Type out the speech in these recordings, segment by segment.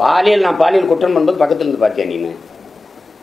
பாலியல் நான் பாலியல் குற்றம் பண்ணும்போது பக்கத்தில் இருந்து பார்த்தியா நீனு?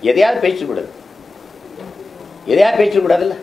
எதையாவது பேசக்கூடாது எதையாவது பேசக்கூடாதுல்ல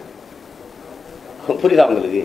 புரியுதா உங்களுக்கு?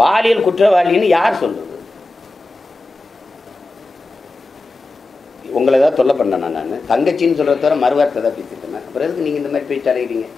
பாலியல் குற்றவாளின்னு யார் சொல்றது? உங்களை ஏதாவது தொல்லை பண்ணேன் நான்? தங்கச்சின்னு சொல்கிறத தவிர மறுவார்த்தை தான் பேசிட்டேன் அப்புறம் எதுக்கு நீங்கள் இந்த மாதிரி பேச்சு அடைகிறீங்க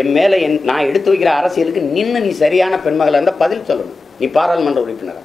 என் மேலே என் நான் எடுத்து வைக்கிற அரசியலுக்கு நின்று நீ சரியான பெண்மகளாக இருந்தால் பதில் சொல்லணும். நீ பாராளுமன்ற உறுப்பினரா?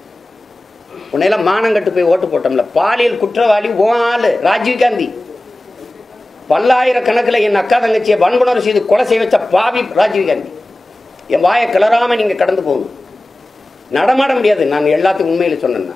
உன்னையெல்லாம் மானங்கட்டு போய் ஓட்டு போட்டோம்ல. பாலியல் குற்றவாளி ஓ ஆள் ராஜீவ் காந்தி. பல்லாயிரக்கணக்கில் என் அக்கா தங்கச்சியை வன்புணர்வு செய்து கொலை செய்ய வச்ச பாவி ராஜீவ் காந்தி. என் வாயை கிளறாமல் நீங்கள் கடந்து போகணும் நடமாட முடியாது. நான் எல்லாத்துக்கும் உண்மையில் சொன்னேன்னா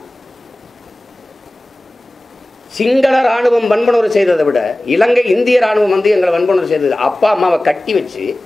சிங்கள ராணுவம் வன்புணர்வு செய்ததை விட இலங்கை இந்திய ராணுவம் வந்து எங்களை வன்புணர்வு செய்தது. அப்பா அம்மாவை கட்டி வச்சு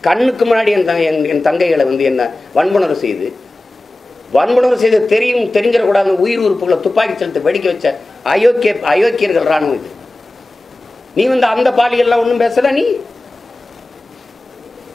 கண்ணுக்கு முன்னாடி என் தங்கை- என் என் தங்கைகளை வந்து என்ன வன்புணர்வு செய்து வன்முணர்வு செய்து தெரியும் தெரிஞ்சிடக்கூடாது உயிர் உறுப்புகளை துப்பாக்கி செலுத்து வெடிக்க வச்ச அயோக்கிய அயோக்கியர்கள் ராணுவம் இது. நீ வந்து அந்த பாலியெல்லாம் ஒன்றும் பேசல நீ?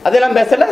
அதெல்லாம் பேசல?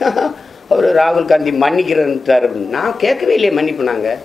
அவர் ராகுல் காந்தி மன்னிக்கிறார் நான் கேட்கவே இல்லையே மன்னிப்பு நாங்கள்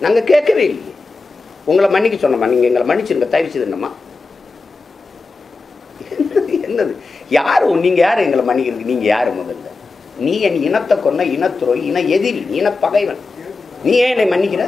நாங்கள் கேட்கவே இல்லையே. உங்களை மன்னிக்க சொன்னோம்மா நீங்கள் எங்களை மன்னிச்சிருங்க தயவு செய்துன்னம்மா என்னது? யார் நீங்கள் யார் எங்களை மன்னிக்கிறதுக்கு? நீங்கள் யார் முதல்ல? நீ என் இனத்தை கொன்ன இனத்துறை இன எதிரி இன பகைவன். நீ ஏன் என்னை மன்னிக்கிற?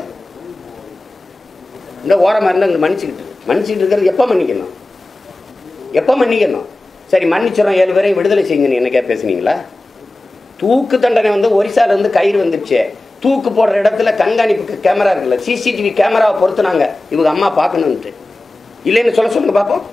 இந்த ஓரமாக இருந்தால் இங்கே மன்னிச்சுக்கிட்டு மன்னிச்சுக்கிட்டு இருக்கிறது எப்போ மன்னிக்கணும்? எப்போ மன்னிக்கணும்? சரி மன்னிச்சிடும் ஏழு பேரையும் விடுதலை செய்யுங்கன்னு என்னைக்கா பேசுனீங்களா? தூக்கு தண்டனை வந்து ஒரிசாலேருந்து கயிறு வந்துடுச்சு தூக்கு போடுற இடத்துல கண்காணிப்புக்கு கேமரா இருக்குல்ல சிசிடிவி கேமராவை பொறுத்துனாங்க இவங்க அம்மா பார்க்கணுன்ட்டு இல்லைன்னு சொல்ல சொல்லுங்க பார்ப்போம்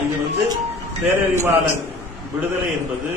வந்து பேரறிவாளர் விடுதலை என்பது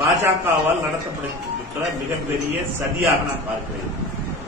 பாஜகவால் நடத்தப்படுகின்ற மிகப்பெரிய சதியாக நான் பார்க்கிறேன்.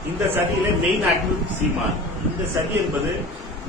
இந்த சதியில மெயின் ஆக்டிவ் சீமான். இந்த சதி என்பது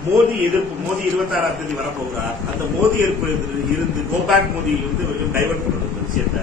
மோடி எதிர்ப்பு மோடி இருபத்தாறாம் தேதி வரப்போகிறார். அந்த மோடி எதிர்ப்பு இருந்து கோபேக் மோடியிலிருந்து இவர்கள் டைவர்ட் பண்றது இந்த விஷயத்த.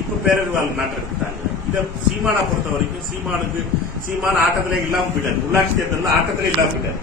இப்ப பேரறிவாளர் மேட்டர் எடுத்தாங்க இத சீமானை பொறுத்த வரைக்கும் சீமானுக்கு சீமான ஆட்டத்திலே இல்லாம போயிட்டார் உள்ளாட்சி தேர்தலில் ஆட்டத்திலே இல்லாம போயிட்டார்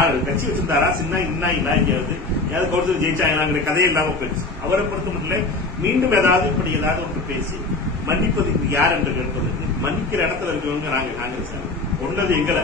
அவர் கட்சி வச்சிருந்தாரா? சின்ன இன்னா இங்கே வந்து ஏதாவது கொடுத்து ஜெயிச்சாங்கிற கதையே இல்லாம போயிடுச்சு. அவரை பொறுத்த மட்டும் மீண்டும் ஏதாவது இப்படி ஏதாவது ஒன்று பேசி மன்னிப்பது யார் என்று கேட்பதற்கு மன்னிக்கிற இடத்துல இருக்கிறவங்க நாங்க காங்கிரஸ் கொண்டது எங்களை.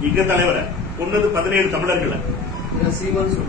எங்க தலைவரை? கொண்டது பதினேழு தமிழர்களை.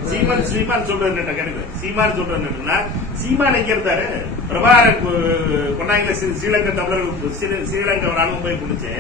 சீமான். சீமான் சொல்றது கேளுங்க சீமான் சொல்றது என்னன்னா சீமான் எங்க இருந்தாரு? பிரபாகரன் கு- கொண்டாங்கல ஸ்ரீ- ஸ்ரீலங்கா தமிழர் ஸ்ரீ- ஸ்ரீலங்கா ராணுவம் போய் குடிச்சு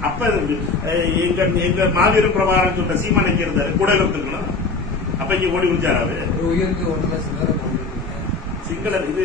அப்ப எங்க எங்க மாவீரன் பிரபாகரன் சொல்ற சீமான் எங்க இருந்தாரு? கூட இருந்துக்கணும் அப்ப இங்க ஓடி குடிச்சாரு அவரு. சிங்களர் இது.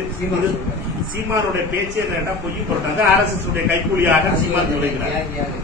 சீமானுடைய பேச்சு என்னன்னா பொய் போட்டாங்க ஆர் எஸ் எஸ் உடைய கைக்கூலியாக சீமான் யாரு?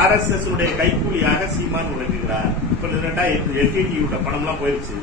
ஆர் எஸ் எஸ் உடைய கைக்கூலியாக சீமான் உழைக்கிறார் இப்ப என்னடா எல்டிடியோட பணம் எல்லாம் போயிருச்சு.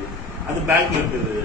அது பேங்க்ல இருக்குது.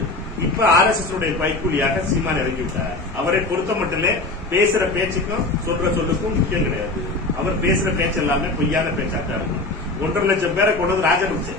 இப்ப ஆர் எஸ் எஸ் உடைய கைக்கூலியாக சீமான் இறங்கி விட்டார் அவரை பொறுத்த மட்டுமே பேசுற பேச்சுக்கும் சொல்ற சொல்லுக்கும் முக்கியம் கிடையாது. அவர் பேசுற பேச்சு எல்லாமே பொய்யான பேச்சாட்டா இருக்கும். ஒன்றரை லட்சம் பேரை கொண்டது ராஜபக்சே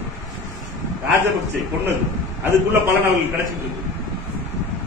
ராஜபக்சே கொன்னது. அதுக்குள்ள பலன் அவங்களுக்கு கிடைச்சிட்டு இருக்கு.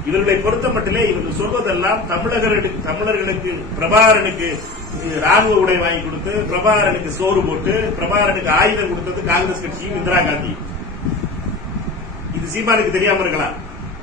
இவர்களை பொறுத்த மட்டுமே இவர்கள் சொல்வதெல்லாம் தமிழர்களுக்கு தமிழர்களுக்கு பிரபாகரனுக்கு ராணுவ உடை வாங்கி கொடுத்து பிரபாகரனுக்கு சோறு போட்டு பிரபாகரனுக்கு ஆயுதம் கொடுத்தது காங்கிரஸ் கட்சியும் இந்திரா காந்தி. இது சீமானுக்கு தெரியாம இருக்கலாம்.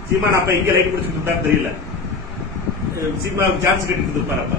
சீமான் அப்ப இங்க லைட் பிடிச்சிட்டு இருந்தா தெரியல. சீமா சீமாவுக்கு சான்ஸ் கட்டிட்டு இருப்பார் அப்ப.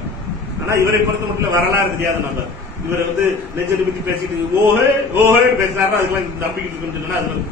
ஆனா இவரை பொறுத்த மட்டும் வரலாறு தெரியாத நபர். இவரை வந்து நெஞ்ச நிமித்தி பேசிட்டு ஓஹே ஓஹே பேசினாரா அதுக்கெல்லாம் நம்பிக்கிட்டு இருக்குன்னு சொன்னா அது.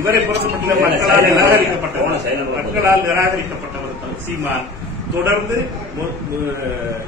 இவரை பொறுத்த மட்டும் மக்களால் நிராகரிக்கப்பட்டவர். மக்களால் நிராகரிக்கப்பட்டவர் தான் சீமான். தொடர்ந்து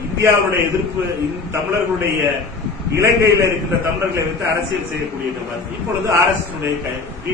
இந்தியாவுடைய எதிர்ப்பு இந்த தமிழர்களுடைய இலங்கையில் இருக்கின்ற தமிழர்களை வைத்து அரசியல் செய்யக்கூடிய நபர் இப்பொழுது ஆர் எஸ்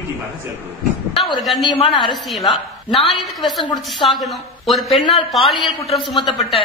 டீமாக செயல்படுகிறது ஒரு கண்ணியமான அரசியலா? நான் எதுக்கு விஷம் குடிச்சு சாகணும்? ஒரு பெண்ணால் பாலியல் குற்றம் சுமத்தப்பட்ட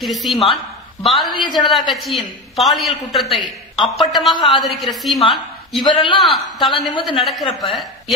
திரு சீமான் பாரதிய ஜனதா கட்சியின் பாலியல் குற்றத்தை அப்பட்டமாக ஆதரிக்கிற சீமான் இவரெல்லாம் தலை நிமிர்ந்து நடக்கிறப்ப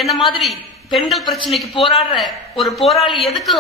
என்ன மாதிரி பெண்கள் பிரச்சனைக்கு போராடுற ஒரு போராளி எதுக்கு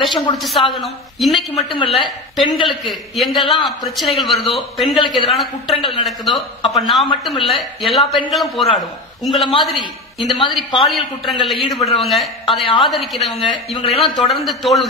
விஷம் குடிச்சு சாகணும்? இன்னைக்கு மட்டுமல்ல பெண்களுக்கு எங்கெல்லாம் பிரச்சனைகள் வருதோ பெண்களுக்கு எதிரான குற்றங்கள் நடக்குதோ அப்ப நான் மட்டுமில்ல எல்லா பெண்களும் போராடுவோம். உங்களை மாதிரி இந்த மாதிரி பாலியல் குற்றங்கள்ல ஈடுபடுறவங்க அதை ஆதரிக்கிறவங்க இவங்களை எல்லாம் தொடர்ந்து தோல்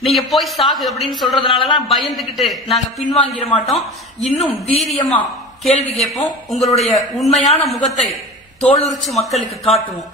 நீங்க போய் சாகு அப்படின்னு சொல்றதுனாலலாம் பயந்துகிட்டு நாங்க பின்வாங்கிட மாட்டோம். இன்னும் வீரியமா கேள்வி கேட்போம். உங்களுடைய உண்மையான முகத்தை தோளுரிச்சு மக்களுக்கு காட்டுவோம்.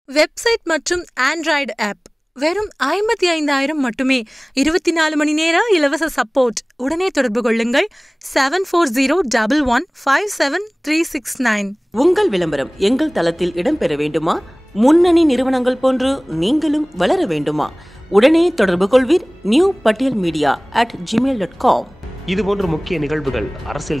வெப்சைட் மற்றும் ஆண்ட்ராய்டு ஆப். வெறும் ஐம்பத்தி ஐந்தாயிரம் மட்டுமே. இருபத்தி நாலு மணி நேர இலவச சப்போர்ட் உடனே தொடர்பு கொள்ளுங்கள். Seven four zero double one five seven three six nine உங்கள் விளம்பரம் எங்கள் தளத்தில் இடம்பெற வேண்டுமா? முன்னணி நிறுவனங்கள் போன்று நீங்களும் வளர வேண்டுமா? உடனே தொடர்பு கொள்வீர் நியூ பட்டியல் media at Gmail dot com இதுபோன்ற முக்கிய நிகழ்வுகள் அரசியல்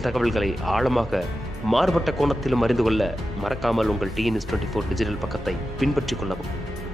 தகவல்களை ஆழமாக மாறுபட்ட கோணத்திலும் அறிந்து கொள்ள மறக்காமல் உங்கள் டிஎன்எஸ் டுவெண்ட்டி ஃபோர் டிஜிட்டல் பக்கத்தை பின்பற்றிக் கொள்ளவும்.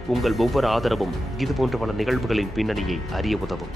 உங்கள் ஒவ்வொரு ஆதரவும் இதுபோன்ற பல நிகழ்வுகளின் பின்னணியை அறிய உதவும்.